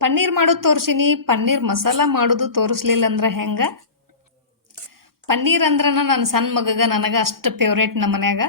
ಪನ್ನೀರ್ ಮಾಡೋದು ತೋರಿಸಿನಿ, ಪನ್ನೀರ್ ಮಸಾಲ ಮಾಡೋದು ತೋರಿಸ್ಲಿಲ್ಲ ಅಂದ್ರೆ ಹೆಂಗೆ? ಪನ್ನೀರ್ ಅಂದ್ರೆ ನನ್ನ ಸಣ್ಣ ಮಗಗ ನನಗೆ ಅಷ್ಟು ಫೇವ್ರೇಟ್ ನಮ್ಮ ಮನ್ಯಾಗ.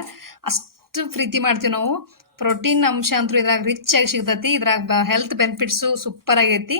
ಅಷ್ಟು ಪ್ರೀತಿ ಮಾಡ್ತೀವಿ ನಾವು. ಪ್ರೋಟೀನ್ ಅಂಶ ಅಂತೂ ಇದ್ರಾಗ ರಿಚ್ ಆಗಿ ಸಿಗ್ತೈತಿ, ಇದ್ರಾಗ ಹೆಲ್ತ್ ಬೆನಿಫಿಟ್ಸು ಸೂಪರ್ ಆಗೈತಿ.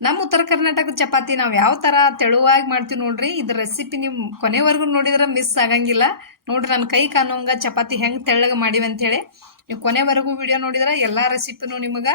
ನಮ್ಮ ಉತ್ತರ ಕರ್ನಾಟಕದ ಚಪಾತಿ ನಾವು ಯಾವ ಥರ ತೆಳುವಾಗಿ ಮಾಡ್ತೀವಿ ನೋಡ್ರಿ ಇದ್ರ ರೆಸಿಪಿ ನೀವು ಕೊನೆವರೆಗೂ ನೋಡಿದ್ರೆ ಮಿಸ್ ಆಗಂಗಿಲ್ಲ. ನೋಡ್ರಿ ನನ್ನ ಕೈ ಕಾಣೋಂಗ ಚಪಾತಿ ಹೆಂಗೆ ತೆಳ್ಳಗೆ ಮಾಡಿವಿ ಅಂತೇಳಿ ನೀವು ಕೊನೆವರೆಗೂ ವಿಡಿಯೋ ನೋಡಿದ್ರೆ ಎಲ್ಲಾ ರೆಸಿಪಿನೂ ನಿಮಗೆ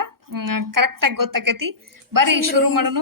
ಕರೆಕ್ಟಾಗಿ ಗೊತ್ತಾಕೈತಿ. ಬರ್ರಿ ಶುರು ಮಾಡೋಣ.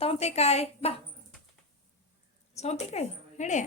ಸೌತೆಕಾಯಿ ಬಾ. ಸೌತೆಕಾಯಿ ಹೇಳಿ.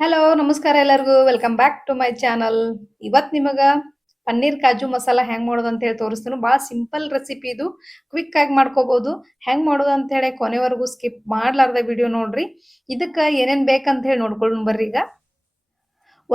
ಹಲೋ ನಮಸ್ಕಾರ ಎಲ್ಲರಿಗೂ. Welcome back to my channel ಇವತ್ತು ನಿಮಗೆ ಪನ್ನೀರ್, ಕಾಜು ಮಸಾಲ ಹೆಂಗ್ ಮಾಡೋದು ಅಂತ ಹೇಳಿ ತೋರಿಸ್ತೀನಿ. ಭಾಳ ಸಿಂಪಲ್ ರೆಸಿಪಿ ಇದು. ಕ್ವಿಕ್ ಆಗಿ ಮಾಡ್ಕೋಬಹುದು ಹೆಂಗ್ ಮಾಡೋದು ಅಂತ ಹೇಳಿ ಕೊನೆವರೆಗೂ ಸ್ಕಿಪ್ ಮಾಡ್ಲಾರ್ದ ವಿಡಿಯೋ ನೋಡ್ರಿ. ಇದಕ್ಕೆ ಏನೇನ್ ಬೇಕಂತ ಹೇಳಿ ನೋಡ್ಕೊಳ್ಳೋಣ ಬರ್ರಿ ಈಗ.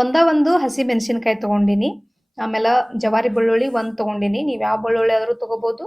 ಒಂದ ಒಂದು ಹಸಿ ಮೆಣಸಿನ್ಕಾಯಿ ತಗೊಂಡಿನಿ. ಆಮೇಲೆ ಜವಾರಿ ಬೆಳ್ಳುಳ್ಳಿ ಒಂದ್ ತಗೊಂಡಿನಿ. ನೀವು ಯಾವ ಬೆಳ್ಳುಳ್ಳಿ ಆದ್ರೂ ತಗೋಬಹುದು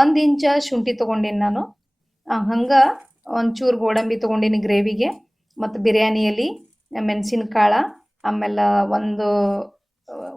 ಒಂದ್ ಇಂಚ ಶುಂಠಿ ತಗೊಂಡಿನಿ ನಾನು. ಹಂಗ ಒಂಚೂರು ಗೋಡಂಬಿ ತಗೊಂಡಿನಿ ಗ್ರೇವಿಗೆ ಮತ್ತು ಬಿರಿಯಾನಿಯಲ್ಲಿ ಎಲೆ ಮೆಣಸಿನಕಾಳ. ಆಮೇಲೆ ಒಂದು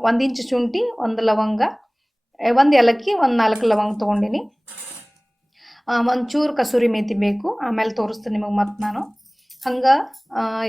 ಒಂದು ಇಂಚು ಶುಂಠಿ, ಒಂದು ಲವಂಗ ಒಂದು ಏಲಕ್ಕಿ, ಒಂದು ನಾಲ್ಕು ಲವಂಗ ತೊಗೊಂಡಿನಿ. ಒಂಚೂರು ಕಸೂರಿ ಮೇತಿ ಬೇಕು. ಆಮೇಲೆ ತೋರಿಸ್ತೀನಿ ನಿಮಗೆ ಮತ್ತೆ ನಾನು. ಹಂಗೆ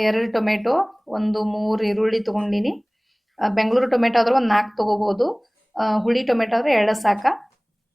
ಎರಡು ಟೊಮೆಟೊ, ಒಂದು ಮೂರು ಈರುಳ್ಳಿ ತೊಗೊಂಡಿನಿ. ಬೆಂಗಳೂರು ಟೊಮೆಟೊ ಆದ್ರೆ ಒಂದು ನಾಲ್ಕು ತೊಗೋಬೋದು. ಹುಳಿ ಟೊಮೆಟೊ ಆದರೆ ಎರಡು ಸಾಕ.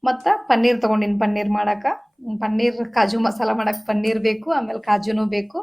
ಮತ್ತು ಪನ್ನೀರ್ ತೊಗೊಂಡಿನಿ, ಪನ್ನೀರ್ ಮಾಡಕ್ಕೆ ಪನ್ನೀರ್, ಕಾಜು ಮಸಾಲ ಮಾಡಕ್ಕೆ ಪನ್ನೀರ್ ಬೇಕು, ಆಮೇಲೆ ಕಾಜುನೂ ಬೇಕು.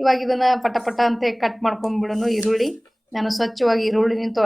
ಇವಾಗ ಇದನ್ನು ಪಟ ಪಟ ಅಂತ ಕಟ್ ಮಾಡ್ಕೊಂಡ್ಬಿಡೋನು ಈರುಳ್ಳಿ. ನಾನು ಸ್ವಚ್ಛವಾಗಿ ಈರುಳ್ಳಿನ ತೊ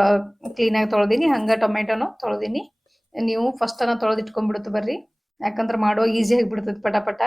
ಕ್ಲೀನಾಗಿ ತೊಳೆದೀನಿ, ಹಂಗೆ ಟೊಮೆಟೊನು ತೊಳೆದೀನಿ. ನೀವು ಫಸ್ಟನ ತೊಳೆದಿಟ್ಕೊಂಡ್ಬಿಡುತ್ತೆ ಬರ್ರಿ. ಯಾಕಂದ್ರೆ ಮಾಡುವಾಗ ಈಸಿ ಆಗಿಬಿಡ್ತದೆ ಪಟ ಪಟ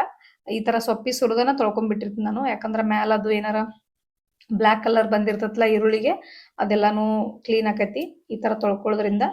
ಈ ಥರ ಸೊಪ್ಪಿ ಸುರಿದನ ತೊಳ್ಕೊಂಡ್ಬಿಟ್ಟಿರ್ತೀನಿ ನಾನು. ಯಾಕಂದ್ರೆ ಮ್ಯಾಲ ಅದು ಏನಾರ ಬ್ಲ್ಯಾಕ್ ಕಲರ್ ಬಂದಿರ್ತೈತಲ್ಲ ಈರುಳ್ಳಿಗೆ, ಅದೆಲ್ಲಾನು ಕ್ಲೀನ್ ಆಕೈತಿ. ಈ ಥರ ತೊಳ್ಕೊಳ್ಳೋದ್ರಿಂದ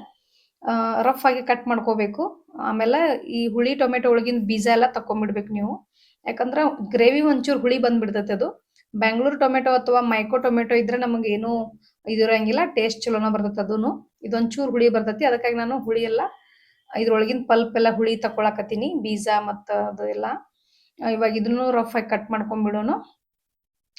ರಫ್ ಆಗಿ ಕಟ್ ಮಾಡ್ಕೋಬೇಕು. ಆಮೇಲೆ ಈ ಹುಳಿ ಟೊಮೆಟೊ ಒಳಗಿನ ಬೀಜ ಎಲ್ಲ ತಕೊಂಡ್ಬಿಡ್ಬೇಕು ನೀವು. ಯಾಕಂದ್ರೆ ಗ್ರೇವಿ ಒಂಚೂರು ಹುಳಿ ಬಂದ್ಬಿಡ್ತೈತೆ ಅದು. ಬೆಂಗಳೂರು ಟೊಮೆಟೊ ಅಥವಾ ಮೈಕೋ ಟೊಮೆಟೊ ಇದ್ರೆ ನಮಗೆ ಏನು ಇದಿರಂಗಿಲ್ಲ ಟೇಸ್ಟ್ ಚಲೋನ ಬರ್ತೈತೆ ಅದೂನು. ಇದೊಂಚೂರು ಹುಳಿ ಬರ್ತೈತಿ, ಅದಕ್ಕಾಗಿ ನಾನು ಹುಳಿ ಎಲ್ಲ, ಇದ್ರೊಳಗಿನ ಪಲ್ಪ್ ಎಲ್ಲ ಹುಳಿ ತಕೊಳಕತ್ತೀನಿ ಬೀಜ ಮತ್ತು ಅದು ಎಲ್ಲ. ಇವಾಗ ಇದನ್ನು ರಫ್ ಆಗಿ ಕಟ್ ಮಾಡ್ಕೊಂಡ್ಬಿಡೋನು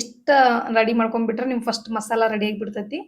ಇಷ್ಟ ರೆಡಿ ಮಾಡ್ಕೊಂಡ್ಬಿಟ್ರೆ ನಿಮ್ ಫಸ್ಟ್ ಮಸಾಲ ರೆಡಿ ಆಗಿಬಿಡ್ತೈತಿ.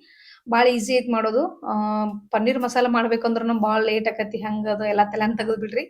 ಭಾಳ ಈಸಿ ಐತಿ ಮಾಡೋದು. ಪನ್ನೀರ್ ಮಸಾಲ ಮಾಡ್ಬೇಕಂದ್ರೂ ಭಾಳ ಲೇಟ್ ಆಕತಿ, ಹೆಂಗೆ ಅದು ಎಲ್ಲ ತಲೆ ತೆಗೆದು ಬಿಡ್ರಿ.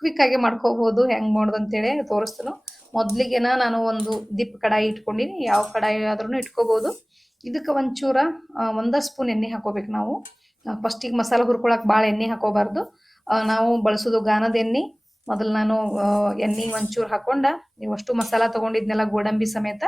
ಕ್ವಿಕ್ ಆಗಿ ಮಾಡ್ಕೋಬಹುದು ಹೆಂಗ್ ಮಾಡೋದು ಅಂತೇಳಿ ತೋರಿಸ್ತೇನೆ. ಮೊದ್ಲಿಗೆನ ನಾನು ಒಂದು ದಿಪ್ ಕಡಾಯಿ ಇಟ್ಕೊಂಡಿನಿ, ಯಾವ ಕಡಾಯಿ ಆದ್ರೂ ಇಟ್ಕೋಬಹುದು ಇದಕ್ಕೆ ಒಂಚೂರ ಒಂದು ಸ್ಪೂನ್ ಎಣ್ಣೆ ಹಾಕೋಬೇಕು ನಾವು. ಫಸ್ಟಿಗೆ ಮಸಾಲೆ ಹುರ್ಕೊಳಕ್ಕೆ ಭಾಳ ಎಣ್ಣೆ ಹಾಕೋಬಾರ್ದು. ನಾವು ಬಳಸೋದು ಗಾನದ ಎಣ್ಣೆ. ಮೊದಲು ನಾನು ಎಣ್ಣೆ ಒಂಚೂರು ಹಾಕೊಂಡ, ನೀವು ಅಷ್ಟು ಮಸಾಲ ತಗೊಂಡಿದ್ನೆಲ್ಲ ಗೋಡಂಬಿ ಸಮೇತ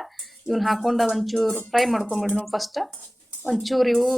ಇವನ್ನ ಹಾಕೊಂಡ ಒಂಚೂರು ಫ್ರೈ ಮಾಡ್ಕೊಂಬಿಡೋಣ ಫಸ್ಟ್ ಒಂಚೂರು ಇವು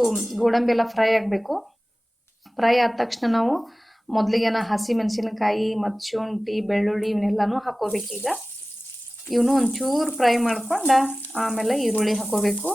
ಗೋಡಂಬಿ ಎಲ್ಲ ಫ್ರೈ ಆಗಬೇಕು. ಫ್ರೈ ಆದ ತಕ್ಷಣ ನಾವು ಮೊದಲಿಗೆನ ಹಸಿ ಮೆಣಸಿನಕಾಯಿ ಮತ್ತು ಶುಂಠಿ ಬೆಳ್ಳುಳ್ಳಿ ಇವನ್ನೆಲ್ಲನೂ ಹಾಕೋಬೇಕೀಗ. ಇವನು ಒಂಚೂರು ಫ್ರೈ ಮಾಡ್ಕೊಂಡ, ಆಮೇಲೆ ಈರುಳ್ಳಿ ಹಾಕೋಬೇಕು.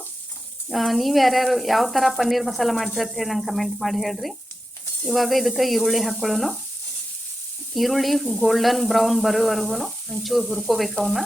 ನೀವು ಯಾರ್ಯಾರು ಯಾವ ಥರ ಪನ್ನೀರ್ ಮಸಾಲ ಮಾಡ್ತೀರ ಅಂತ ಹೇಳಿ ನಂಗೆ ಕಮೆಂಟ್ ಮಾಡಿ ಹೇಳ್ರಿ. ಇವಾಗ ಇದಕ್ಕೆ ಈರುಳ್ಳಿ ಹಾಕೊಳ್ಳೋನು. ಈರುಳ್ಳಿ ಗೋಲ್ಡನ್ ಬ್ರೌನ್ ಬರೋವರೆಗೂ ಒಂಚೂರು ಹುರ್ಕೋಬೇಕು ಅವನ್ನ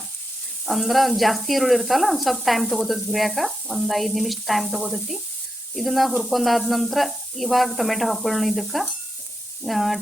ಅಂದ್ರೆ ಜಾಸ್ತಿ ಈರುಳ್ಳಿ ಇರ್ತಾವಲ್ಲ, ಒಂದು ಸ್ವಲ್ಪ ಟೈಮ್ ತೊಗೋತೈತಿ ಹುರಿಯಾಕ. ಒಂದು ಐದು ನಿಮಿಷ ಟೈಮ್ ತೊಗೋತೈತಿ. ಇದನ್ನ ಹುರ್ಕೊಂಡಾದ ನಂತರ ಇವಾಗ ಟೊಮೆಟೊ ಹಾಕೊಳ್ಳೋಣ ಇದಕ್ಕೆ.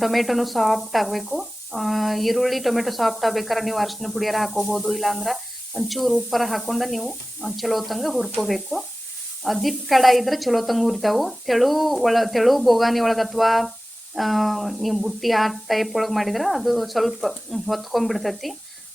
ಟೊಮೆಟೊನು ಸಾಫ್ಟ್ ಆಗಬೇಕು. ಈರುಳ್ಳಿ ಟೊಮೆಟೊ ಸಾಫ್ಟ್ ಆಗ್ಬೇಕಾದ್ರೆ ನೀವು ಅರಶಿನ ಪುಡಿಯಾರ ಹಾಕೋಬೋದು, ಇಲ್ಲಾಂದ್ರೆ ಒಂಚೂರು ಉಪ್ಪರ ಹಾಕೊಂಡು ನೀವು ಚಲೋ ತಂಗ ಹುರ್ಕೋಬೇಕು. ದಿಪ್ ಕಡಾಯಿ ಇದ್ರೆ ಚಲೋ ತಂಗ ಹುರಿತಾವು ತೆಳು ಒಳ, ತೆಳು ಬೋಗಾನಿ ಒಳಗೆ ಅಥವಾ ನೀವು ಬುಟ್ಟಿ ಆ ಟೈಪ್ ಒಳಗೆ ಮಾಡಿದ್ರೆ ಅದು ಸ್ವಲ್ಪ ಹೊತ್ಕೊಂಡ್ಬಿಡ್ತೈತಿ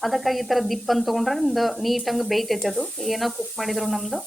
ಅದಕ್ಕಾಗಿ ಈ ಥರ ದಿಪ್ ಅಂತ ತೊಗೊಂಡ್ರೆ ನಿಮ್ದು ನೀಟಂಗೆ ಬೇಯ್ತೈತಿ ಅದು. ಏನೋ ಕುಕ್ ಮಾಡಿದ್ರು ನಮ್ಮದು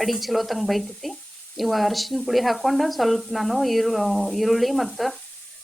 ಅಡಿಗೆ ಚಲೋ ತಂಗ ಬೈತೈತಿ ಇವು ಅರಿಶಿನ ಪುಡಿ ಹಾಕ್ಕೊಂಡು ಸ್ವಲ್ಪ ನಾನು ಈರು, ಈರುಳ್ಳಿ ಮತ್ತು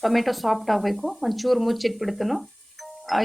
ಟೊಮೆಟೊ ಸಾಫ್ಟ್ ಆಗಬೇಕು. ಒಂಚೂರು ಮುಚ್ಚಿಟ್ಬಿಡ್ತನು.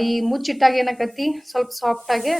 ಈ ಮುಚ್ಚಿಟ್ಟಾಗ ಏನಾಕತಿ, ಸ್ವಲ್ಪ ಸಾಫ್ಟಾಗೆ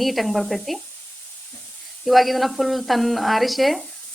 ನೀಟಂಗೆ ಬರ್ತೈತಿ. ಇವಾಗ ಇದನ್ನ ಫುಲ್ ತನ್ನ ಆರಿಸೆ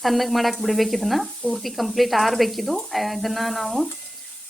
ತಣ್ಣಗೆ ಮಾಡಕ್ಕೆ ಬಿಡಬೇಕು ಇದನ್ನ. ಪೂರ್ತಿ ಕಂಪ್ಲೀಟ್ ಆರಬೇಕಿದು ಇದನ್ನು ನಾವು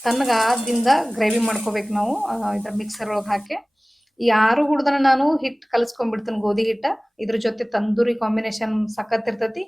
ತಣ್ಣಗೆ ಆದಿಂದ ಗ್ರೇವಿ ಮಾಡ್ಕೋಬೇಕು ನಾವು ಇದರ ಮಿಕ್ಸರ್ ಒಳಗೆ ಹಾಕಿ. ಈ ಆರು ಹುಡ್ದನ ನಾನು ಹಿಟ್ಟು ಕಲಿಸ್ಕೊಂಡ್ಬಿಡ್ತೀನಿ ಗೋಧಿ ಹಿಟ್ಟ. ಇದ್ರ ಜೊತೆ ತಂದೂರಿ ಕಾಂಬಿನೇಷನ್ ಸಖತ್ ಇರ್ತೈತಿ.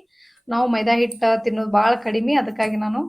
ನಾವು ಮೈದಾ ಹಿಟ್ಟು ತಿನ್ನೋದು ಭಾಳ ಕಡಿಮೆ. ಅದಕ್ಕಾಗಿ ನಾನು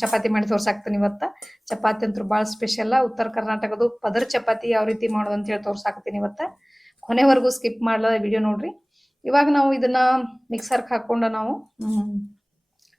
ಚಪಾತಿ ಮಾಡಿ ತೋರ್ಸಾಕ್ತೀನಿ ಇವತ್ತ. ಚಪಾತಿ ಅಂತೂ ಭಾಳ ಸ್ಪೆಷಲ್ ಉತ್ತರ ಕರ್ನಾಟಕದ ಪದರ್ ಚಪಾತಿ ಯಾವ ರೀತಿ ಮಾಡೋದು ಅಂತ ಹೇಳಿ ತೋರ್ಸಾಕ್ತೀನಿ ಇವತ್ತ. ಕೊನೆವರೆಗೂ ಸ್ಕಿಪ್ ಮಾಡಲ ವಿಡಿಯೋ ನೋಡ್ರಿ. ಇವಾಗ ನಾವು ಇದನ್ನ ಮಿಕ್ಸರ್ಗೆ ಹಾಕೊಂಡ ನಾವು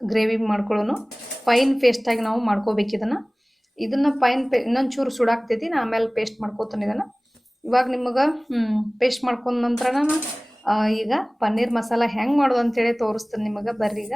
ಗ್ರೇವಿ ಮಾಡ್ಕೊಳ್ಳೋನು. ಫೈನ್ ಪೇಸ್ಟಾಗಿ ನಾವು ಮಾಡ್ಕೋಬೇಕು ಇದನ್ನ. ಇದನ್ನ ಫೈನ್ ಪೇ ಇನ್ನೊಂಚೂರು ಸುಡಾಕ್ತೈತಿ ನಾ ಆಮೇಲೆ ಪೇಸ್ಟ್ ಮಾಡ್ಕೋತಾನೆ ಇದನ್ನ. ಇವಾಗ ನಿಮಗೆ ಪೇಸ್ಟ್ ಮಾಡ್ಕೊಂಡ ನಂತರ ನಾನು ಈಗ ಪನ್ನೀರ್ ಮಸಾಲ ಹೆಂಗೆ ಮಾಡೋದು ಅಂತೇಳಿ ತೋರಿಸ್ತೀನಿ ನಿಮಗೆ, ಬರ್ರಿ ಈಗ.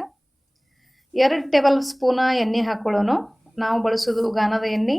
ಎರಡು ಟೇಬಲ್ ಸ್ಪೂನ ಎಣ್ಣೆ ಹಾಕೊಳ್ಳೋನು. ನಾವು ಬಳಸೋದು ಗಾನದ ಎಣ್ಣೆ.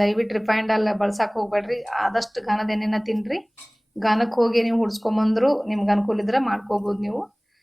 ದಯವಿಟ್ಟು ರಿಫೈಂಡ್ ಅಲ್ಲ ಬಳಸಕ್ಕೆ ಹೋಗ್ಬೇಡ್ರಿ. ಆದಷ್ಟು ಗಾನದ ಎಣ್ಣೆನ ತಿನ್ರಿ. ಗಾನಕ್ಕೆ ಹೋಗಿ ನೀವು ಹುಡ್ಸ್ಕೊಂಬಂದ್ರು ನಿಮ್ಗೆ ಅನುಕೂಲ ಇದ್ರೆ ಮಾಡ್ಕೋಬಹುದು ನೀವು.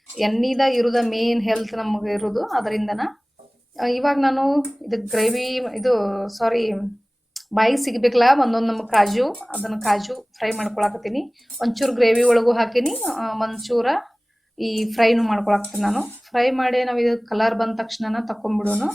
ಎಣ್ಣೆದ ಇರೋದ ಮೇನ್ ಹೆಲ್ತ್ ನಮಗೆ ಇರೋದು. ಅದರಿಂದನ ಇವಾಗ ನಾನು ಇದು ಗ್ರೇವಿ ಇದು ಸಾರಿ ಬಾಯಿಗೆ ಸಿಗ್ಬೇಕಲ್ಲ, ಒಂದೊಂದು ನಮ್ಮ ಕಾಜು, ಅದನ್ನ ಕಾಜು ಫ್ರೈ ಮಾಡ್ಕೊಳಕತ್ತೀನಿ. ಒಂಚೂರು ಗ್ರೇವಿ ಒಳಗೂ ಹಾಕಿನಿ ಒಂಚೂರ ಈ ಫ್ರೈನು ಮಾಡ್ಕೊಳಕ್ತೀನಿ ನಾನು. ಫ್ರೈ ಮಾಡಿ ನಾವು ಇದು ಕಲರ್ ಬಂದ ತಕ್ಷಣ ತಕೊಂಡ್ಬಿಡೋನು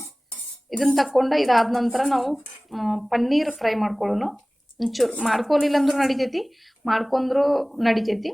ಇದನ್ನ ತಕೊಂಡ ಇದಾದ ನಂತರ ನಾವು ಪನ್ನೀರ್ ಫ್ರೈ ಮಾಡ್ಕೊಳ್ಳೋನು. ಒಂಚೂರು ಮಾಡ್ಕೊಲಿಲ್ಲ ಅಂದ್ರೂ ನಡಿತೈತಿ, ಮಾಡ್ಕೊಂಡ್ರು ನಡಿತೈತಿ.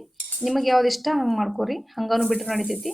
ನಿಮಗೆ ಯಾವ್ದು ಇಷ್ಟ ಹಂಗೆ ಮಾಡ್ಕೊರಿ, ಹಂಗಾನು ಬಿಟ್ಟರು ನಡಿತೈತಿ.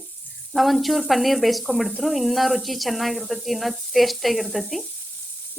ನಾವು ಒಂಚೂರು ಪನ್ನೀರ್ ಬೇಯಿಸ್ಕೊಂಡ್ಬಿಡ್ತರು ಇನ್ನೂ ರುಚಿ ಚೆನ್ನಾಗಿರ್ತೈತಿ, ಇನ್ನೂ ಟೇಸ್ಟಾಗಿರ್ತೈತಿ.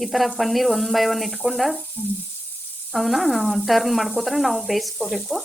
ಈ ಥರ ಪನ್ನೀರ್ ಒನ್ ಬೈ ಒನ್ ಇಟ್ಕೊಂಡು ಅವನ್ನ ಟರ್ನ್ ಮಾಡ್ಕೋತಾರೆ ನಾವು ಬೇಯಿಸ್ಕೋಬೇಕು.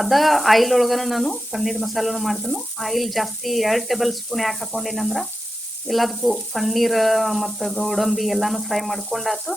ಅದ ಆಯಿಲ್ ಒಳಗನ ನಾನು ಪನ್ನೀರ್ ಮಸಾಲನು ಮಾಡ್ತೀನಿ. ಆಯಿಲ್ ಜಾಸ್ತಿ ಎರಡು ಟೇಬಲ್ ಸ್ಪೂನ್ ಯಾಕೆ ಹಾಕೊಂಡೇನಂದ್ರೆ, ಎಲ್ಲದಕ್ಕೂ ಪನ್ನೀರ್ ಮತ್ತು ಗೋಡಂಬಿ ಎಲ್ಲಾನು ಫ್ರೈ ಮಾಡ್ಕೊಂಡಾತು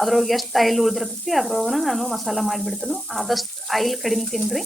ಅದ್ರೊಳಗೆ ಎಷ್ಟು ಆಯಿಲ್ ಉಳಿದಿರ್ತೈತಿ, ಅದ್ರೊಳಗನ ನಾನು ಮಸಾಲ ಮಾಡಿಬಿಡ್ತೀನಿ. ಆದಷ್ಟು ಆಯಿಲ್ ಕಡಿಮೆ ತಿನ್ನಿರಿ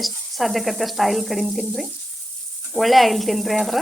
ಎಷ್ಟು ಸಾಧ್ಯಕತ್ತೆ ಅಷ್ಟು ಆಯಿಲ್ ಕಡಿಮೆ ತಿನ್ನಿರಿ ಒಳ್ಳೆ ಆಯಿಲ್ ತಿನ್ನಿರಿ ಅದ್ರ.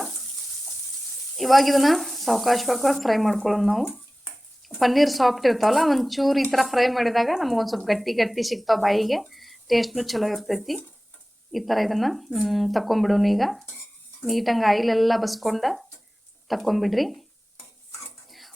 ಇವಾಗ ಇದನ್ನ ಸಾವಕಾಶವಾಗಿ ಫ್ರೈ ಮಾಡ್ಕೊಳ್ಳೋಣ ನಾವು. ಪನ್ನೀರ್ ಸಾಫ್ಟ್ ಇರ್ತಾವಲ್ಲ, ಒಂಚೂರು ಈ ಥರ ಫ್ರೈ ಮಾಡಿದಾಗ ನಮ್ಗೆ ಒಂದು ಸ್ವಲ್ಪ ಗಟ್ಟಿ ಗಟ್ಟಿ ಸಿಗ್ತಾವೆ ಬಾಯಿಗೆ. ಟೇಸ್ಟ್ನು ಚಲೋ ಇರ್ತೈತಿ. ಈ ಥರ ಇದನ್ನು ತಕೊಂಬಿಡೋನು ಈಗ. ನೀಟಂಗೆ ಆಯಿಲ್ ಬಸ್ಕೊಂಡು ತಕೊಂಬಿಡ್ರಿ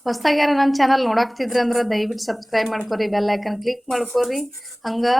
ಹೊಸ್ದಾಗಿ ಯಾರು ನನ್ನ ಚಾನಲ್ ನೋಡಾಕ್ತಿದ್ರೆ ಅಂದ್ರೆ ದಯವಿಟ್ಟು ಸಬ್ಸ್ಕ್ರೈಬ್ ಮಾಡ್ಕೊರಿ ಬೆಲ್ ಐಕನ್ ಕ್ಲಿಕ್ ಮಾಡ್ಕೊರಿ. ಹಂಗೆ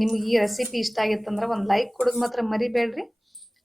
ನಿಮ್ಗೆ ಈ ರೆಸಿಪಿ ಇಷ್ಟ ಆಗಿತ್ತಂದ್ರೆ ಒಂದು ಲೈಕ್ ಕೊಡೋದು ಮಾತ್ರ ಮರಿಬೇಡ್ರಿ.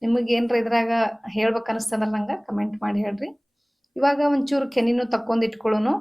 ನಿಮಗೆ ಏನರ ಇದ್ರಾಗ ಹೇಳ್ಬೇಕು ಅನಿಸ್ತಂದ್ರೆ ನಂಗೆ ಕಮೆಂಟ್ ಮಾಡಿ ಹೇಳ್ರಿ. ಇವಾಗ ಒಂಚೂರು ಕೆನಿನೂ ತಕ್ಕೊಂಡು ಇಟ್ಕೊಳ್ಳೋನು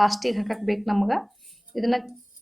ಲಾಸ್ಟಿಗೆ ಹಾಕಕ್ಕೆ ಬೇಕು ನಮ್ಗೆ. ಇದನ್ನ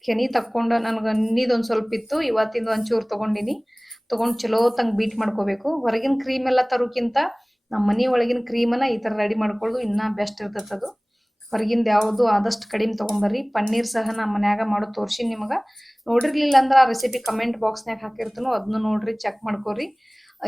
ಕೆನಿ ತಕ್ಕೊಂಡು ನನಗೆ ನಿನ್ನಿದೊಂದು ಸ್ವಲ್ಪ ಇತ್ತು, ಇವತ್ತಿಂದ ಒಂಚೂರು ತಗೊಂಡಿನಿ. ತೊಗೊಂಡು ಚಲೋ ತಂಗೆ ಬೀಟ್ ಮಾಡ್ಕೋಬೇಕು. ಹೊರಗಿನ ಕ್ರೀಮ್ ಎಲ್ಲ ತರೋಕ್ಕಿಂತ ನಮ್ಮ ಮನೆ ಒಳಗಿನ ಕ್ರೀಮನ್ನ ಈ ಥರ ರೆಡಿ ಮಾಡ್ಕೊಳ್ಳೋದು ಇನ್ನೂ ಬೆಸ್ಟ್ ಇರ್ತೈತೆ ಅದು. ಹೊರಗಿಂದ ಯಾವುದು ಆದಷ್ಟು ಕಡಿಮೆ ತೊಗೊಂಬರ್ರಿ. ಪನ್ನೀರ್ ಸಹ ನಮ್ಮ ಮನ್ಯಾಗ ಮಾಡೋ ತೋರಿಸಿ ನಿಮಗೆ. ನೋಡಿರ್ಲಿಲ್ಲ ಅಂದ್ರೆ ಆ ರೆಸಿಪಿ ಕಮೆಂಟ್ ಬಾಕ್ಸ್ನಾಗ ಹಾಕಿರ್ತೀನೋ. ಅದನ್ನು ನೋಡ್ರಿ ಚೆಕ್ ಮಾಡ್ಕೊರಿ.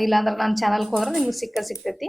ಇಲ್ಲಾಂದ್ರೆ ನನ್ನ ಚಾನಲ್ಗೆ ಹೋದ್ರೆ ನಿಮ್ಗೆ ಸಿಕ್ಕ ಸಿಗ್ತೈತಿ.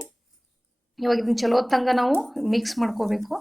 ಇವಾಗ ಇದನ್ನ ಚಲೋ ತಂಗ ನಾವು ಮಿಕ್ಸ್ ಮಾಡ್ಕೋಬೇಕು.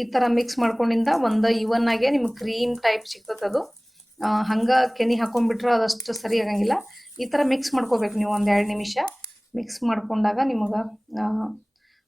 ಈ ಥರ ಮಿಕ್ಸ್ ಮಾಡ್ಕೊಂಡಿಂದ ಒಂದು ಇವನ್ ಆಗೇ ನಿಮ್ಗೆ ಕ್ರೀಮ್ ಟೈಪ್ ಸಿಗ್ತದೆ ಅದು. ಹಂಗೆ ಕೆನಿ ಹಾಕೊಂಡ್ಬಿಟ್ರೆ ಅದಷ್ಟು ಸರಿ ಆಗಂಗಿಲ್ಲ. ಈ ಥರ ಮಿಕ್ಸ್ ಮಾಡ್ಕೋಬೇಕು ನೀವು ಒಂದು ಎರಡು ನಿಮಿಷ. ಮಿಕ್ಸ್ ಮಾಡ್ಕೊಂಡಾಗ ನಿಮಗೆ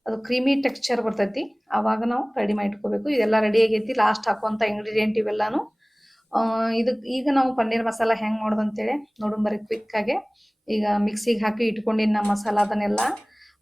ಅದು ಕ್ರೀಮಿ ಟೆಕ್ಸ್ಚರ್ ಬರ್ತೈತಿ. ಆವಾಗ ನಾವು ರೆಡಿ ಮಾಡಿ ಇಟ್ಕೋಬೇಕು ಇದೆಲ್ಲ ರೆಡಿ ಆಗೈತಿ. ಲಾಸ್ಟ್ ಹಾಕುವಂಥ ಇಂಗ್ರೀಡಿಯೆಂಟ್ ಇವೆಲ್ಲಾನು. ಇದು ಈಗ ನಾವು ಪನ್ನೀರ್ ಮಸಾಲ ಹೆಂಗ್ ಮಾಡೋದು ಅಂತೇಳಿ ಬರೀ ಕ್ವಿಕ್ ಆಗಿ. ಈಗ ಮಿಕ್ಸಿಗೆ ಹಾಕಿ ಇಟ್ಕೊಂಡಿನ ಮಸಾಲ ಅದನ್ನೆಲ್ಲ.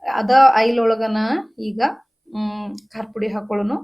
ಅದ ಐಲ್ ಒಳಗನ ಈಗ ಖಾರ ಪುಡಿ ಹಾಕೊಳ್ಳೋನು.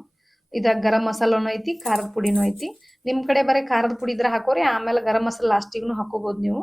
ಇದ ಗರಂ ಮಸಾಲನೂ ಐತಿ, ಖಾರದ ಪುಡಿನೂ ಐತಿ. ನಿಮ್ ಕಡೆ ಬರೀ ಖಾರದ ಪುಡಿ ಇದ್ರೆ ಹಾಕೋರಿ, ಆಮೇಲೆ ಗರಂ ಮಸಾಲ ಲಾಸ್ಟಿಗೂ ಹಾಕೋಬಹುದು ನೀವು.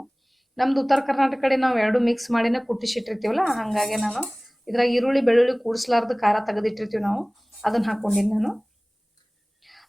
ನಮ್ದು ಉತ್ತರ ಕರ್ನಾಟಕ ಕಡೆ ನಾವು ಎರಡು ಮಿಕ್ಸ್ ಮಾಡಿನ ಕುಟ್ಟಿಸಿಟ್ಟಿರ್ತೀವಲ್ಲ ಹಂಗಾಗಿ ನಾನು ಇದ್ರಾಗ ಈರುಳ್ಳಿ, ಬೆಳ್ಳುಳ್ಳಿ ಕೂಡಿಸ್ಲಾರ್ದ ಖಾರ ತೆಗೆದಿಟ್ಟಿರ್ತೀವಿ ನಾವು. ಅದನ್ನ ಹಾಕೊಂಡಿನಿ ನಾನು.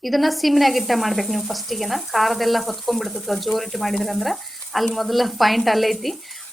ಇದನ್ನ ಸಿಮ್ನಾಗ ಇಟ್ಟ ಮಾಡ್ಬೇಕು ನೀವು ಫಸ್ಟಿಗೆನ. ಖಾರದೆಲ್ಲ ಹೊತ್ಕೊಂಡ್ಬಿಡ್ತದ ಜೋರಿಟ್ಟು ಮಾಡಿದ್ರೆ ಅಂದ್ರೆ ಅಲ್ಲಿ ಮೊದಲ ಪಾಯಿಂಟ್ ಅಲ್ಲೇ ಐತಿ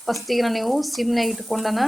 ಫಸ್ಟಿಗೆ ನೀವು ಸಿಮ್ನಾಗ ಇಟ್ಕೊಂಡನ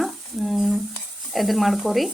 ಇದನ್ನ ಮಾಡ್ಕೋರಿ.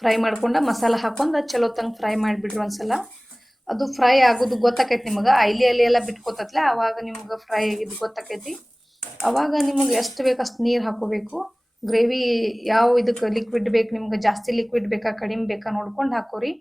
ಫ್ರೈ ಮಾಡ್ಕೊಂಡ ಮಸಾಲ ಹಾಕೊಂಡ ಚಲೋ ತಂಗ್ ಫ್ರೈ ಮಾಡಿಬಿಡ್ರಿ ಒಂದ್ಸಲ. ಅದು ಫ್ರೈ ಆಗೋದು ಗೊತ್ತಾಕೈತಿ ನಿಮಗೆ. ಐಲಿ ಐಲಿ ಎಲ್ಲ ಬಿಟ್ಕೋತತ್ಲೆ ಅವಾಗ ನಿಮ್ಗೆ ಫ್ರೈ ಆಗಿದ್ದು ಗೊತ್ತಾಕೈತಿ. ಅವಾಗ ನಿಮಗೆ ಎಷ್ಟು ಬೇಕು ಅಷ್ಟು ನೀರು ಹಾಕೋಬೇಕು. ಗ್ರೇವಿ ಯಾವ ಇದಕ್ಕೆ ಲಿಕ್ವಿಡ್ ಬೇಕು, ನಿಮ್ಗೆ ಜಾಸ್ತಿ ಲಿಕ್ವಿಡ್ ಬೇಕಾ, ಕಡಿಮೆ ಬೇಕಾ ನೋಡ್ಕೊಂಡು ಹಾಕೋರಿ.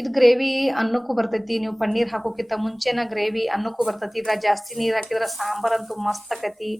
ಇದು ಗ್ರೇವಿ ಅನ್ನಕ್ಕೂ ಬರ್ತೈತಿ, ನೀವು ಪನ್ನೀರ್ ಹಾಕೋಕ್ಕಿಂತ ಮುಂಚೆನ ಗ್ರೇವಿ ಅನ್ನಕ್ಕೂ ಬರ್ತೈತಿ. ಇದ್ರ ಜಾಸ್ತಿ ನೀರು ಹಾಕಿದ್ರೆ ಸಾಂಬಾರ್ ಅಂತೂ ಮಸ್ತ್ ಆಕತಿ.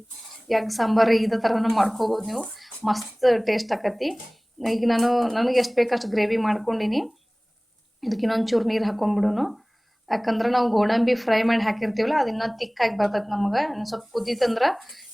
ಯಾಕೆ ಸಾಂಬಾರ್ ಇದೇ ಥರನೂ ಮಾಡ್ಕೋಬಹುದು ನೀವು, ಮಸ್ತ್ ಟೇಸ್ಟ್ ಆಕತಿ. ಈಗ ನಾನು, ನನಗೆ ಎಷ್ಟು ಬೇಕಷ್ಟು ಗ್ರೇವಿ ಮಾಡ್ಕೊಂಡಿನಿ. ಇದಕ್ಕೆ ಇನ್ನೊಂಚೂರು ನೀರು ಹಾಕೊಂಡ್ಬಿಡೋನು. ಯಾಕಂದ್ರೆ ನಾವು ಗೋಡಂಬಿ ಫ್ರೈ ಮಾಡಿ ಹಾಕಿರ್ತೀವಲ್ಲ, ಅದು ತಿಕ್ಕಾಗಿ ಬರ್ತೈತೆ ನಮಗೆ. ಸ್ವಲ್ಪ ಕುದೀತಂದ್ರೆ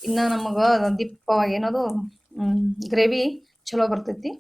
ಇನ್ನೂ ನಮಗೆ ದಿಪ್ಪವಾಗಿ ಏನದು ಗ್ರೇವಿ ಚಲೋ ಬರ್ತೈತಿ.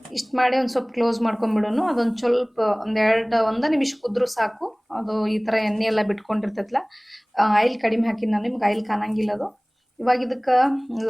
ಇಷ್ಟು ಮಾಡಿ ಒಂದು ಸ್ವಲ್ಪ ಕ್ಲೋಸ್ ಮಾಡ್ಕೊಂಡ್ಬಿಡೋನು ಅದೊಂದು ಸ್ವಲ್ಪ ಒಂದೆರಡು ಒಂದ ನಿಮಿಷ ಕುದ್ರು ಸಾಕು. ಅದು ಈ ಥರ ಎಣ್ಣೆ ಎಲ್ಲ ಬಿಟ್ಕೊಂಡಿರ್ತೈತಲ್ಲ ಆಯಿಲ್ ಕಡಿಮೆ ಹಾಕಿದ್ ನಾನು ನಿಮ್ಗೆ ಆಯಿಲ್ ಕಾಣಂಗಿಲ್ಲ ಅದು. ಇವಾಗ ಇದಕ್ಕೆ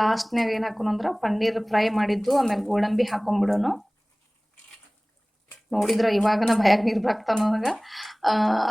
ಲಾಸ್ಟ್ನಾಗ ಏನು ಹಾಕೋಣ ಅಂದ್ರೆ, ಪನ್ನೀರ್ ಫ್ರೈ ಮಾಡಿದ್ದು ಆಮೇಲೆ ಗೋಡಂಬಿ ಹಾಕೊಂಡ್ಬಿಡೋನು ನೋಡಿದ್ರ ಇವಾಗನ ಭಯಾಗ ನೀರು ಬರ್ತಾವ ನನಗೆ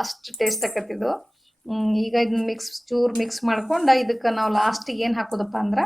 ಅಷ್ಟು ಟೇಸ್ಟ್ ಆಕತ್ತಿದ್ದು ಈಗ ಇದನ್ನ ಮಿಕ್ಸ್ ಚೂರ್ ಮಿಕ್ಸ್ ಮಾಡ್ಕೊಂಡು ಇದಕ್ಕೆ ನಾವು ಲಾಸ್ಟಿಗೆ ಏನು ಹಾಕೋದಪ್ಪ ಅಂದ್ರೆ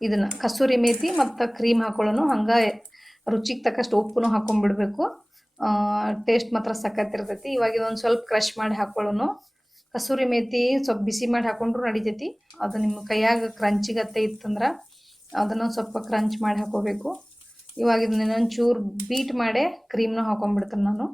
ಇದನ್ನ ಕಸೂರಿ ಮೇಥಿ ಮತ್ತು ಕ್ರೀಮ್ ಹಾಕೊಳ್ಳೋನು ಹಂಗೆ ರುಚಿಗೆ ತಕ್ಕಷ್ಟು ಉಪ್ಪುನು ಹಾಕೊಂಡ್ಬಿಡ್ಬೇಕು ಟೇಸ್ಟ್ ಮಾತ್ರ ಸಖತ್ತಿರ್ತೈತಿ ಇವಾಗ ಒಂದು ಸ್ವಲ್ಪ ಕ್ರಶ್ ಮಾಡಿ ಹಾಕೊಳ್ಳೋನು. ಕಸೂರಿ ಮೇಥಿ ಸ್ವಲ್ಪ ಬಿಸಿ ಮಾಡಿ ಹಾಕೊಂಡ್ರು ನಡಿತೈತಿ. ಅದು ನಿಮ್ಮ ಕೈಯಾಗ ಕ್ರಂಚಿಗತ್ತೆ ಇತ್ತಂದ್ರೆ ಅದನ್ನು ಸ್ವಲ್ಪ ಕ್ರಂಚ್ ಮಾಡಿ ಹಾಕೋಬೇಕು. ಇವಾಗ ಇದನ್ನ ಚೂರು ಬೀಟ್ ಮಾಡಿ ಕ್ರೀಮ್ನ ಹಾಕೊಂಡ್ಬಿಡ್ತೇನೆ ನಾನು.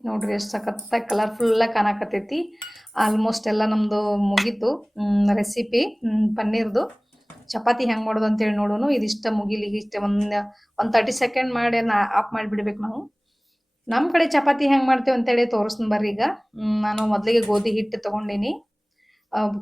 ನೋಡ್ರಿ ಎಷ್ಟು ಸಖತ್ತಾಗಿ ಕಲರ್ಫುಲ್ಲಾಗಿ ಕಾಣಕತ್ತೈತಿ. ಆಲ್ಮೋಸ್ಟ್ ಎಲ್ಲ ನಮ್ಮದು ಮುಗೀತು. ರೆಸಿಪಿ ಪನ್ನೀರ್ದು. ಚಪಾತಿ ಹೆಂಗೆ ಮಾಡೋದು ಅಂತೇಳಿ ನೋಡೋನು. ಇದಿಷ್ಟ ಮುಗಿಲಿ ಇಷ್ಟ ಒಂದು ಒಂದು ತರ್ಟಿ ಸೆಕೆಂಡ್ ಮಾಡಿ ಆಫ್ ಮಾಡಿಬಿಡ್ಬೇಕು ನಾವು. ನಮ್ಮ ಕಡೆ ಚಪಾತಿ ಹೆಂಗೆ ಮಾಡ್ತೇವೆ ಅಂತೇಳಿ ತೋರಿಸ್ತೀನಿ ಬರ್ರಿ ಈಗ. ನಾನು ಮೊದಲಿಗೆ ಗೋಧಿ ಹಿಟ್ಟು ತೊಗೊಂಡಿನಿ.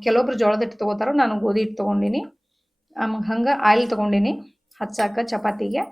ಕೆಲವೊಬ್ರು ಜೋಳದ ಹಿಟ್ಟು ತೊಗೋತಾರೋ, ನಾನು ಗೋಧಿ ಹಿಟ್ಟು ತೊಗೊಂಡಿನಿ. ಆಮೇಲೆ ಹಂಗೆ ಆಯಿಲ್ ತೊಗೊಂಡಿನಿ ಹಚ್ಚಾಕ ಚಪಾತಿಗೆ.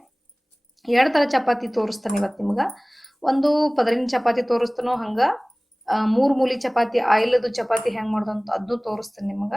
ಎರಡು ಥರ ಚಪಾತಿ ತೋರಿಸ್ತಾನೆ ಇವತ್ತು ನಿಮ್ಗೆ. ಒಂದು ಪದರಿನ ಚಪಾತಿ ತೋರಿಸ್ತಾನೋ ಹಂಗೆ. ಮೂರು ಮೂಲಿ ಚಪಾತಿ ಆಯಿಲದು ಚಪಾತಿ ಹೆಂಗ್ ಮಾಡೋದಂತ ಅದನ್ನು ತೋರಿಸ್ತೀನಿ ನಿಮಗ.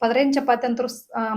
ಪದ್ರೇನ್ ಚಪಾತಿ ಅಂತೂ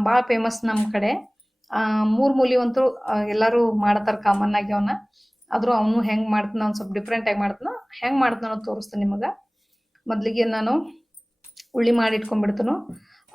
ಬಹಳ ಫೇಮಸ್ ನಮ್ಮ ಕಡೆ. ಆ, ಮೂರ್ ಮೂಲಿ ಅಂತೂ ಎಲ್ಲಾರು ಮಾಡ್ತಾರ ಕಾಮನ್ ಆಗಿ ಅವನ್ನ ಆದ್ರೂ ಅವನು ಹೆಂಗ್ ಮಾಡ್ತಾನ ಒಂದ್ ಸ್ವಲ್ಪ ಡಿಫ್ರೆಂಟ್ ಆಗಿ ಮಾಡ್ತಾನ. ಹೆಂಗ್ ಮಾಡ್ತಾನ ತೋರಿಸ್ತೀನಿ ನಿಮಗ. ಮೊದ್ಲಿಗೆ ನಾನು ಉಳ್ಳಿ ಮಾಡಿ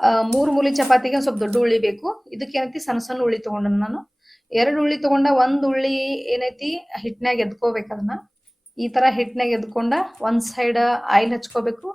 ಆ ಮೂರ್ ಮೂಲಿ ಚಪಾತಿಗೆ ಒಂದ್ ಸ್ವಲ್ಪ ದೊಡ್ಡ ಉಳ್ಳಿ ಬೇಕು. ಇದಕ್ಕೆ ಏನೈತಿ? ಸಣ್ಣ ಸಣ್ಣ ಉಳ್ಳಿ ತಗೊಂಡ ನಾನು. ಎರಡು ಉಳ್ಳಿ ತಗೊಂಡ ಒಂದ್ ಉಳ್ಳಿ ಏನೈತಿ? ಹಿಟ್ನಾಗ ಎದ್ಕೋಬೇಕು ಅದನ್ನ. ಈ ತರ ಹಿಟ್ನ್ಯಾಗ ಎದ್ಕೊಂಡ ಒಂದ್ ಸೈಡ್ ಆಯಿಲ್ ಹಚ್ಕೋಬೇಕು.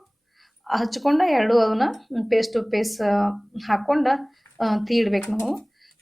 ಹಚ್ಕೊಂಡ ಎರಡು ಅದನ್ನ ಪೇಸ್ಟ್ ಟು ಪೇಸ್ಟ್ ಹಾಕೊಂಡ ತೀಡ್ಬೇಕು ನಾವು.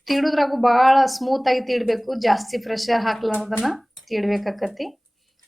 ತೀಡುದ್ರಾಗು ಭಾಳ ಸ್ಮೂತ್ ಆಗಿ ತೀಡ್ಬೇಕು, ಜಾಸ್ತಿ ಪ್ರೆಷರ್ ಹಾಕ್ಲಾರ್ದನ ತೀಡ್ಬೇಕಾಕತಿ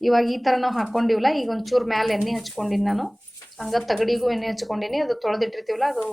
ಇವಾಗ ಈ ತರ ನಾವು ಹಾಕೊಂಡಿವಲ್ಲ ಈಗ ಒಂಚೂರು ಮ್ಯಾಲೆ ಎಣ್ಣೆ ಹಚ್ಕೊಂಡಿನಿ ನಾನು. ಹಂಗ ತಗಡಿಗೂ ಎಣ್ಣೆ ಹಚ್ಕೊಂಡಿನಿ, ಅದು ತೊಳೆದಿಟ್ಟಿರ್ತೀವಲ್ಲ ಅದು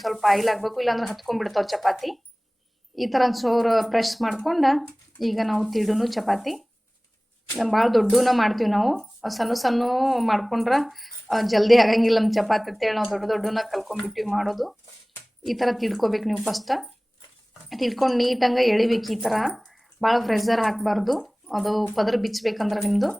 ಸ್ವಲ್ಪ ಆಯಿಲ್ ಆಗ್ಬೇಕು, ಇಲ್ಲಾಂದ್ರೆ ಹತ್ಕೊಂಡ್ಬಿಡ್ತಾವ ಚಪಾತಿ. ಈ ತರ ಸೋರ್ ಪ್ರೆಸ್ ಮಾಡ್ಕೊಂಡ ಈಗ ನಾವು ತೀಡುನು ಚಪಾತಿ. ಭಾಳ ದೊಡ್ಡನ ಮಾಡ್ತೀವಿ ನಾವು. ಸಣ್ಣ ಸಣ್ಣ ಮಾಡ್ಕೊಂಡ್ರ ಜಲ್ದಿ ಆಗಂಗಿಲ್ಲ ನಮ್ಮ ಚಪಾತಿ ಅಂತೇಳಿ ನಾವು ದೊಡ್ಡ ದೊಡ್ಡನ ಕಲ್ಕೊಂಡ್ಬಿಟ್ಟಿವಿ ಮಾಡೋದು. ಈ ತರ ತಿಳ್ಕೊಬೇಕು ನೀವು ಫಸ್ಟ್. ತಿಳ್ಕೊಂಡು ನೀಟಂಗೆ ಎಳಿಬೇಕು ಈ ತರ. ಭಾಳ ಪ್ರೆಷರ್ ಹಾಕಬಾರ್ದು. ಅದು ಪದರ ಬಿಚ್ಚಬೇಕಂದ್ರೆ ನಿಮ್ಮದು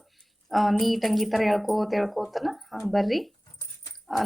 ನೀಟಂಗೆ ಈ ಥರ ಎಳ್ಕೋತ ಎಳ್ಕೋತನ ಬರ್ರಿ.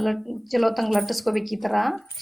ಲಟ್, ಚಲೋ ತಂಗ ಲಟ್ಟಿಸ್ಕೋಬೇಕು ಈ ಥರ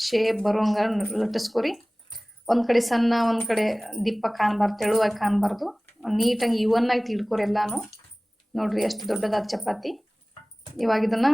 ಶೇಪ್ ಬರೋಂಗ ಲಟ್ಟಿಸ್ಕೊರಿ. ಒಂದು ಕಡೆ ಸಣ್ಣ, ಒಂದು ಕಡೆ ದಿಪ್ಪ ಕಾಣಬಾರ್ದು ತೆಳುವಾಗಿ ಕಾಣಬಾರ್ದು. ನೀಟಾಗಿ ಇವನ್ ಆಗಿ ತಿಳ್ಕೊರಿ ಎಲ್ಲಾನು. ನೋಡ್ರಿ ಎಷ್ಟು ದೊಡ್ಡದಾದ ಚಪಾತಿ. ಇವಾಗ ಇದನ್ನ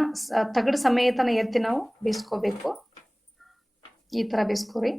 ತಗಡು ಸಮೇತನ ಎತ್ತಿ ನಾವು ಬೇಯಿಸ್ಕೋಬೇಕು. ಈ ಥರ ಬೇಯಿಸ್ಕೋರಿ.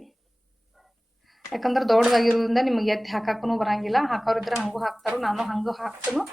ಯಾಕಂದ್ರೆ ದೊಡ್ಡದಾಗಿರೋದ್ರಿಂದ ನಿಮ್ಗೆ ಎತ್ತಿ ಹಾಕಾಕೂ ಬರಂಗಿಲ್ಲ. ಹಾಕೋರಿದ್ರೆ ಹಂಗೂ ಹಾಕ್ತಾರೋ, ನಾನು ಹಂಗೂ ಹಾಕ್ತನು.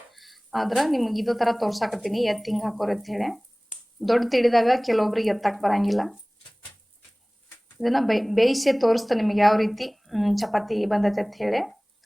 ಆದ್ರೆ ನಿಮ್ಗೆ ಇದು ಥರ ತೋರ್ಸಾಕತ್ತೀನಿ, ಎತ್ತಿ ಹಿಂಗೆ ಹಾಕೋರಿ ಅಂತ ಹೇಳಿ. ದೊಡ್ಡ ತಿಳಿದಾಗ ಕೆಲವೊಬ್ರಿಗೆ ಎತ್ತಕ್ಕೆ ಬರಂಗಿಲ್ಲ. ಇದನ್ನ ಬೇಯಿಸಿ ತೋರಿಸ್ತಾ ನಿಮ್ಗೆ ಯಾವ ರೀತಿ ಚಪಾತಿ ಬಂದೈತೆ ಅಂತ ಹೇಳಿ.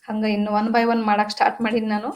ಹಂಗೆ ಇನ್ನು ಒನ್ ಬೈ ಒನ್ ಮಾಡಕ್ಕೆ ಸ್ಟಾರ್ಟ್ ಮಾಡೀನಿ ನಾನು.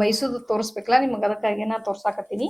ಬಯಸೋದು ತೋರಿಸ್ಬೇಕಲ್ಲ, ನಿಮ್ಗೆ ಅದಕ್ಕಾಗಿ ನಾನು ತೋರ್ಸಾಕತ್ತೀನಿ.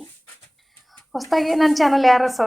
ಹೊಸದಾಗಿ ನನ್ನ ಚಾನಲ್ ಯಾರು ಸ,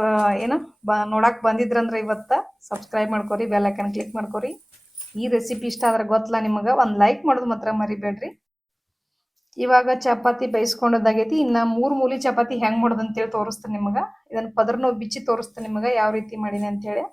ಏನು, ಬ ನೋಡಕ್ಕೆ ಬಂದಿದ್ರಂದ್ರೆ ಇವತ್ತು ಸಬ್ಸ್ಕ್ರೈಬ್ ಮಾಡ್ಕೊರಿ ಬೆಲ್ ಐಕನ್ ಕ್ಲಿಕ್ ಮಾಡ್ಕೊರಿ. ಈ ರೆಸಿಪಿ ಇಷ್ಟ ಆದ್ರೆ ಗೊತ್ತಲ್ಲ ನಿಮಗೆ, ಒಂದು ಲೈಕ್ ಮಾಡೋದು ಮಾತ್ರ ಮರಿಬೇಡ್ರಿ. ಇವಾಗ ಚಪಾತಿ ಬೇಯಿಸ್ಕೊಂಡದಾಗೈತಿ ಇನ್ನ ಮೂರು ಮೂಲಿ ಚಪಾತಿ ಹೆಂಗೆ ಮಾಡೋದು ಅಂತೇಳಿ ತೋರಿಸ್ತೀನಿ ನಿಮಗೆ. ಇದನ್ನು ಪದರ್ನೋ ಬಿಚ್ಚಿ ತೋರಿಸ್ತೀನಿ ನಿಮಗೆ ಯಾವ ರೀತಿ ಮಾಡೀನಿ ಅಂತೇಳಿ.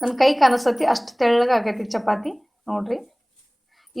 ನನ್ನ ಕೈ ಕಾಣಿಸ್ತತಿ ಅಷ್ಟು ತೆಳ್ಳಗಾಗೈತಿ ಚಪಾತಿ, ನೋಡ್ರಿ.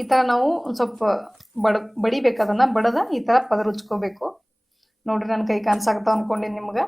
ಈ ಥರ ನಾವು ಒಂದು ಸ್ವಲ್ಪ ಬಡ, ಬಡಿಬೇಕು ಅದನ್ನ, ಬಡದ ಈ ಥರ ಪದ ಉಚ್ಕೋಬೇಕು ನೋಡ್ರಿ ನನ್ನ ಕೈ ಕಾಣಿಸಾಕತ್ತಾವ ಅಂದ್ಕೊಂಡಿನಿ ನಿಮ್ಗೆ.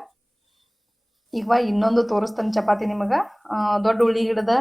ಈಗ ಇನ್ನೊಂದು ತೋರಿಸ್ತಾನೆ ಚಪಾತಿ ನಿಮಗೆ. ದೊಡ್ಡ ಉಳಿ ಗಿಡದ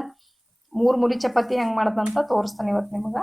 ಮೂರು ಮುರಿ ಚಪಾತಿ ಹೆಂಗೆ ಮಾಡ್ದಂತ ತೋರಿಸ್ತಾನೆ ಇವತ್ತು ನಿಮ್ಗೆ.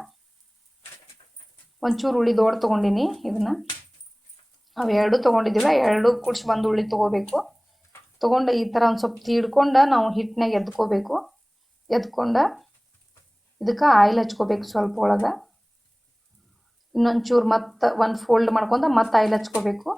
ಒಂಚೂರು ಉಳಿ ದೊಡ್ಡ ತೊಗೊಂಡಿನಿ ಇದನ್ನ. ಅವು ಎರಡು ತೊಗೊಂಡಿದ್ದೀವಲ್ಲ ಎರಡು ಕುಡ್ಸಿ ಬಂದು ಉಳಿ ತೊಗೋಬೇಕು. ತೊಗೊಂಡು ಈ ಥರ ಒಂದು ಸ್ವಲ್ಪ ತೀಡ್ಕೊಂಡು ನಾವು ಹಿಟ್ಟಿನಾಗ ಎದ್ಕೋಬೇಕು. ಎದ್ಕೊಂಡ ಇದಕ್ಕೆ ಆಯಿಲ್ ಹಚ್ಕೋಬೇಕು ಸ್ವಲ್ಪ ಒಳಗೆ. ಇನ್ನೊಂಚೂರು ಮತ್ತೆ ಒಂದು ಫೋಲ್ಡ್ ಮಾಡ್ಕೊಂಡು ಮತ್ತೆ ಆಯಿಲ್ ಹಚ್ಕೋಬೇಕು.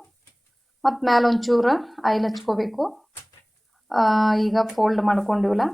ಮತ್ತು ಮ್ಯಾಲೆ ಒಂಚೂರು ಆಯಿಲ್ ಹಚ್ಕೋಬೇಕು. ಈಗ ಫೋಲ್ಡ್ ಮಾಡ್ಕೊಂಡಿವಲ್ಲ,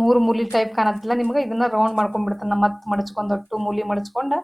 ಮೂರು ಮೂಲಿ ಟೈಪ್ ಕಾಣತ್ತಿಲ್ಲ ನಿಮ್ಗೆ, ಇದನ್ನ ರೌಂಡ್ ಮಾಡ್ಕೊಂಡ್ಬಿಡ್ತಾನೆ. ಮತ್ತೆ ಮಡಚ್ಕೊಂಡೊಟ್ಟು ಮೂಲಿ ಮಡಚ್ಕೊಂಡು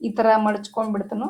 ಈ ಥರ ಮಡಚ್ಕೊಂಡ್ಬಿಡ್ತಾನು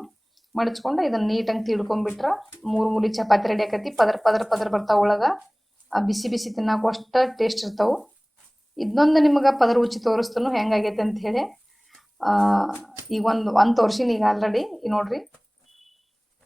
ಮಡಚ್ಕೊಂಡು ಇದನ್ನ ನೀಟಾಗಿ ತಿಳ್ಕೊಂಡ್ಬಿಟ್ರೆ ಮೂರು ಮೂಲಿ ಚಪಾತಿ ರೆಡಿ ಆಕೈತಿ. ಪದರ್ ಪದರ್ ಪದರ್ ಬರ್ತಾವ ಒಳಗೆ. ಬಿಸಿ ಬಿಸಿ ತಿನ್ನಾಕು ಅಷ್ಟು ಟೇಸ್ಟ್ ಇರ್ತಾವು. ಇದನ್ನೊಂದು ನಿಮಗೆ ಪದರ ಉಚ್ಚಿ ತೋರಿಸ್ತಾನು ಹೆಂಗಾಗೈತೆ ಅಂತ ಹೇಳಿ. ಈಗ ಒಂದು ಒಂದು ತೋರ್ಸಿನಿ ಈಗ ಆಲ್ರೆಡಿ ನೋಡ್ರಿ.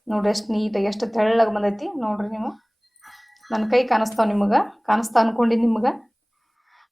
ನೋಡ್ರಿ ಎಷ್ಟು ನೀಟಾಗಿ ಎಷ್ಟು ತೆಳ್ಳಗೆ ಬಂದೈತಿ ನೋಡ್ರಿ ನೀವು. ನನ್ನ ಕೈ ಕಾಣಿಸ್ತಾವ ನಿಮಗೆ ಕಾಣಿಸ್ತಾ ಅನ್ಕೊಂಡಿ ನಿಮ್ಗೆ.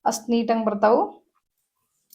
ಅಷ್ಟು ನೀಟಾಗಿ ಬರ್ತಾವು.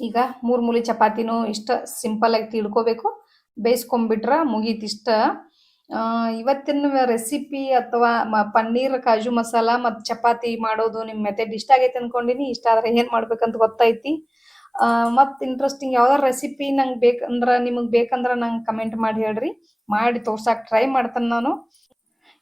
ಈಗ ಮೂರು ಮೂಲಿ ಚಪಾತಿನೂ ಇಷ್ಟ ಸಿಂಪಲ್ ಆಗಿ ತಿಳ್ಕೊಬೇಕು. ಬೇಯಿಸ್ಕೊಂಬಿಟ್ರೆ ಮುಗೀತು ಇಷ್ಟ. ಆ, ಇವತ್ತಿನ ರೆಸಿಪಿ ಅಥವಾ ಪನ್ನೀರ್, ಕಾಜು ಮಸಾಲ ಮತ್ತು ಚಪಾತಿ ಮಾಡೋದು ನಿಮ್ಮ ಮೆಥಡ್ ಇಷ್ಟ ಆಗೈತೆ ಅನ್ಕೊಂಡಿನಿ. ಇಷ್ಟ ಆದರೆ ಏನು ಮಾಡ್ಬೇಕಂತ ಗೊತ್ತೈತಿ ಮತ್ತು ಇಂಟ್ರೆಸ್ಟಿಂಗ್ ಯಾವ್ದಾರ ರೆಸಿಪಿ ನಂಗೆ ಬೇಕಂದ್ರೆ ನಿಮಗೆ ಬೇಕಂದ್ರೆ ನಂಗೆ ಕಮೆಂಟ್ ಮಾಡಿ ಹೇಳ್ರಿ. ಮಾಡಿ ತೋರ್ಸಕ್ಕೆ ಟ್ರೈ ಮಾಡ್ತೇನೆ ನಾನು.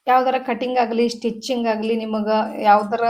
ಯಾವ್ದಾರ ಕಟಿಂಗ್ ಆಗಲಿ ಸ್ಟಿಚಿಂಗ್ ಆಗಲಿ ನಿಮಗೆ ಯಾವ್ದಾರ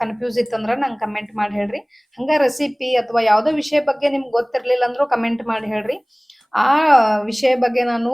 ಕನ್ಫ್ಯೂಸ್ ಇತ್ತಂದ್ರೆ ನಂಗೆ ಕಮೆಂಟ್ ಮಾಡಿ ಹೇಳ್ರಿ. ಹಂಗ ರೆಸಿಪಿ ಅಥವಾ ಯಾವುದೋ ವಿಷಯ ಬಗ್ಗೆ ನಿಮ್ಗೆ ಗೊತ್ತಿರಲಿಲ್ಲ ಅಂದ್ರೂ ಕಮೆಂಟ್ ಮಾಡಿ ಹೇಳ್ರಿ. ಆ ವಿಷಯ ಬಗ್ಗೆ ನಾನು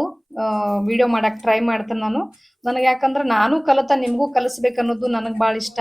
ವಿಡಿಯೋ ಮಾಡಕ್ ಟ್ರೈ ಮಾಡ್ತೇನೆ ನಾನು. ನನಗೆ ಯಾಕಂದ್ರೆ ನಾನು ಕಲಿತ, ನಿಮಗೂ ಕಲಿಸ್ಬೇಕನ್ನೋದು ನನಗೆ ಭಾಳ ಇಷ್ಟ.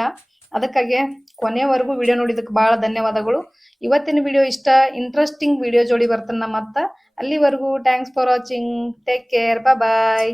ಅದಕ್ಕಾಗಿ ಕೊನೆವರೆಗೂ ವಿಡಿಯೋ ನೋಡಿದಕ್ಕೆ ಭಾಳ ಧನ್ಯವಾದಗಳು. ಇವತ್ತಿನ ವಿಡಿಯೋ ಇಷ್ಟ ಇಂಟ್ರೆಸ್ಟಿಂಗ್ ವಿಡಿಯೋ ಜೋಡಿ ಬರ್ತೇನೆ ಮತ್ತೆ. ಅಲ್ಲಿವರೆಗೂ thanks for watching take care bye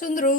ಸುಂದ್ರು.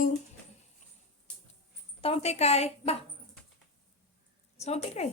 ಸೌತೆಕಾಯಿ, ಬಾ. ಸೌತೆಕಾಯಿ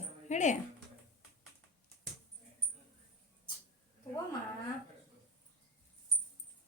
我妈